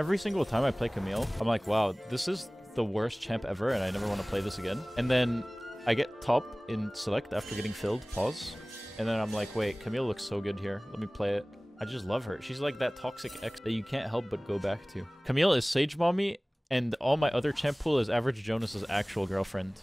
Every single time I play Camille, I'm like, wow, this is the worst champ ever, and I never want to play this again. And then I get top in select after getting filled, pause. And then I'm like, wait, Camille looks so good here. Let me play it. I just love her. She's like that toxic ex that you can't help but go back to. Camille is Sage Mommy, and all my other champ pool is Average Jonas's actual girlfriend.